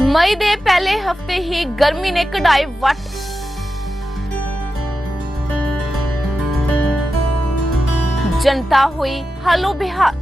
ਮਈ ਦੇ ਪਹਿਲੇ ਹਫ਼ਤੇ ਹੀ ਗਰਮੀ ਨੇ ਕਢਾਏ ਵੱਟ। ਜਨਤਾ ਹੋਈ ਹਾਲੋ ਬਿਹਾਰ।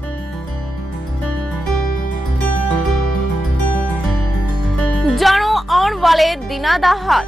ਜਾਣੋ ਆਉਣ ਵਾਲੇ ਦਿਨਾਂ ਦਾ ਹਾਲ।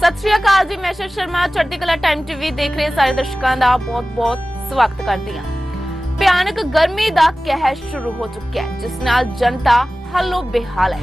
ਸਤਿ ਸ਼੍ਰੀ ਅਕਾਲ ਜੀ, ਮੈਂ ਸ਼ਰਮਾ, ਚੜ੍ਹਦੀ ਕਲਾ ਟਾਈਮ ਟੀਵੀ ਦੇਖ ਰਹੇ ਸਾਰੇ ਦਰਸ਼ਕਾਂ ਦਾ ਬਹੁਤ-ਬਹੁਤ ਸਵਾਗਤ ਕਰਦੀ ਹਾਂ। ਭਿਆਨਕ ਗਰਮੀ ਦਾ ਕਹਿਰ ਸ਼ੁਰੂ ਹੋ ਚੁੱਕਿਆ ਹੈ, ਜਿਸ ਨਾਲ ਜਨਤਾ ਹੱਲੋ ਬੇਹਾਲ ਹੈ।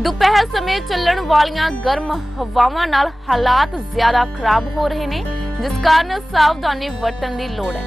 ਦੁਪਹਿਰ ਸਮੇਂ ਚੱਲਣ ਵਾਲੀਆਂ ਗਰਮ ਹਵਾਵਾਂ ਨਾਲ ਹਾਲਾਤ ਜ਼ਿਆਦਾ ਖਰਾਬ ਹੋ ਰਹੇ ਨੇ, ਜਿਸ ਕਾਰਨ ਸਾਵਧਾਨੀ ਵਰਤਣ ਦੀ ਲੋੜ ਹੈ।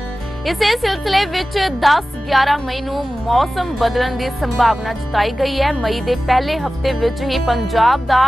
ਇਸੇ ਸਿਲਸਿਲੇ ਵਿੱਚ 10-11 ਮਈ ਨੂੰ ਮੌਸਮ ਬਦਲਣ ਦੀ ਸੰਭਾਵਨਾ ਜਤਾਈ ਗਈ ਹੈ। ਮਈ ਦੇ ਪਹਿਲੇ ਹਫ਼ਤੇ ਵਿੱਚ ਹੀ ਪੰਜਾਬ ਦਾ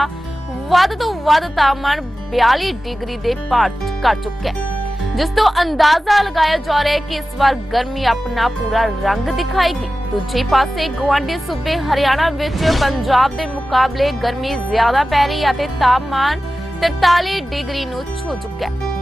ਵੱਧ ਤੋਂ ਵੱਧ ਤਾਪਮਾਨ 42 ਡਿਗਰੀ ਦੇ ਪਾਰ ਕਰ ਚੁੱਕਿਆ ਹੈ। ਜਿਸ ਤੋਂ ਅੰਦਾਜ਼ਾ ਲਗਾਇਆ ਜਾ ਰਿਹਾ ਹੈ ਕਿ ਇਸ ਵਾਰ ਗਰਮੀ ਆਪਣਾ ਪੂਰਾ ਰੰਗ ਦਿਖਾਏਗੀ। ਦੂਜੇ ਪਾਸੇ ਗਵਾਂਢੀ ਸੂਬੇ ਹਰਿਆਣਾ ਵਿੱਚ ਪੰਜਾਬ ਦੇ ਮੁਕਾਬਲੇ ਗਰਮੀ ਜ਼ਿਆਦਾ ਪੈ ਰਹੀ ਹੈ ਅਤੇ ਤਾਪਮਾਨ 43 ਡਿਗਰੀ ਨੂੰ ਛੂ ਚੁੱਕਾ ਹੈ।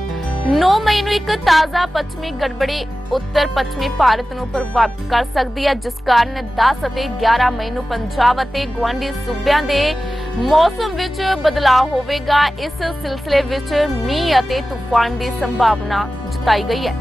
9 ਮਈ ਨੂੰ ਇੱਕ ਤਾਜ਼ਾ ਪੱਛਮੀ ਗੜਬੜੀ ਉੱਤਰ ਪੱਛਮੀ ਭਾਰਤ ਨੂੰ ਪ੍ਰਭਾਵਿਤ ਕਰ ਸਕਦੀ ਹੈ, ਜਿਸ ਕਾਰਨ 10 ਅਤੇ 11 ਮਈ ਨੂੰ ਪੰਜਾਬ ਅਤੇ ਗਵਾਂਢੀ ਸੂਬਿਆਂ ਦੇ ਮੌਸਮ ਵਿੱਚ ਬਦਲਾਅ ਹੋਵੇਗਾ। ਇਸ ਸਿਲਸਿਲੇ ਵਿੱਚ ਮੀਂਹ ਅਤੇ ਤੂਫਾਨ ਦੀ ਸੰਭਾਵਨਾ ਜਤਾਈ ਗਈ ਹੈ।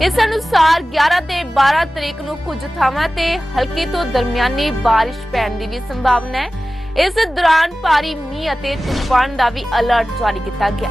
ਇਸ ਅਨੁਸਾਰ 11 ਤੇ 12 ਤਰੀਕ ਨੂੰ ਕੁਝ ਥਾਵਾਂ ਤੇ ਹਲਕੀ ਤੋਂ ਦਰਮਿਆਨੀ ਬਾਰਿਸ਼ ਪੈਣ ਦੀ ਵੀ ਸੰਭਾਵਨਾ ਹੈ। ਇਸ ਦੌਰਾਨ ਭਾਰੀ ਮੀਂਹ ਅਤੇ ਤੂਫਾਨ ਦਾ ਵੀ ਅਲਰਟ ਜਾਰੀ ਕੀਤਾ ਗਿਆ।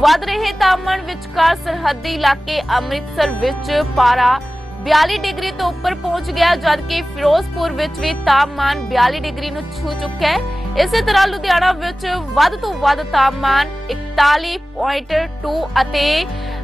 ਵੱਧ ਰਹੇ ਤਾਪਮਾਨ ਵਿਚਕਾਰ ਸਰਹੱਦੀ ਇਲਾਕੇ ਅੰਮ੍ਰਿਤਸਰ ਵਿੱਚ ਪਾਰਾ 42 ਡਿਗਰੀ ਤੋਂ ਉੱਪਰ ਪਹੁੰਚ ਗਿਆ, ਜਦਕਿ ਫਿਰੋਜ਼ਪੁਰ ਵਿੱਚ ਵੀ ਤਾਪਮਾਨ 42 ਡਿਗਰੀ ਨੂੰ ਛੂ ਚੁੱਕਾ ਹੈ। ਇਸੇ ਤਰ੍ਹਾਂ ਲੁਧਿਆਣਾ ਵਿੱਚ ਵੱਧ ਤੋਂ ਵੱਧ ਤਾਪਮਾਨ 41.2 ਅਤੇ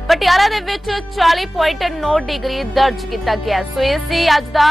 ਪਟਿਆਲਾ ਦੇ ਵਿੱਚ 40.9 ਡਿਗਰੀ ਦਰਜ ਕੀਤਾ ਗਿਆ ਸੋ ਇਹ ਸੀ ਅੱਜ ਦਾ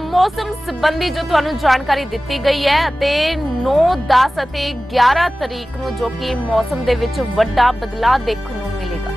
ਮੌਸਮ ਸੰਬੰਧੀ ਜੋ ਤੁਹਾਨੂੰ ਜਾਣਕਾਰੀ ਦਿੱਤੀ ਗਈ ਹੈ ਅਤੇ 9 10 ਅਤੇ 11 ਤਰੀਕ ਨੂੰ ਜੋ ਕਿ ਮੌਸਮ ਦੇ ਵਿੱਚ ਵੱਡਾ ਬਦਲਾਅ ਦੇਖਣ ਨੂੰ ਮਿਲੇਗਾ।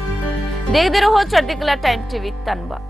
ਦੇਖਦੇ ਰਹੋ ਚੜ੍ਹਦੀ ਕਲਾ ਟਾਈਮ ਟੀਵੀ, ਧੰਨਵਾਦ।